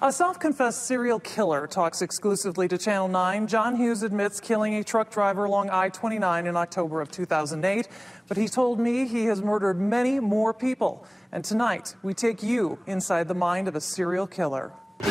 A self-confessed serial killer talks exclusively to Channel 9. John Hughes admits killing a truck driver along I-29 in October of 2008, but he told me he has murdered many more people. And tonight, we take you inside the mind of a serial killer. I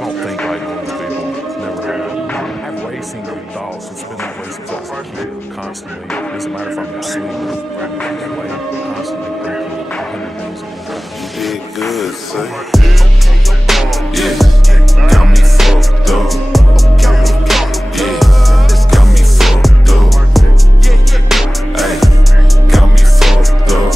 don't think like normal people never have. I've racing with thoughts. It's been that way since I was a kid, constantly. Matter of I'm asleep, I'm constantly did good, son.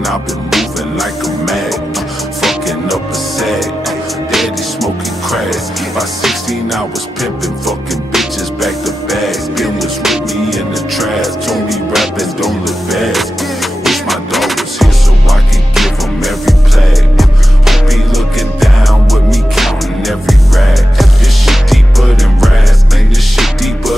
and I've been moving like a mag. Uh, fucking up a sag. Daddy smoking crack. By 16, I was pimping.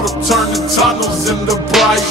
bottle, turning tunnels into bright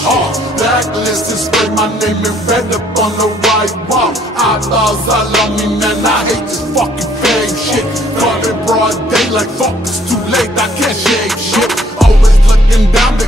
Blacklist and spray my name in red up on the white wall. I thought I love me, man. I hate this fucking fame shit. Caught in broad daylight, fuck, it's too late. I can't shake shit. Always looking down.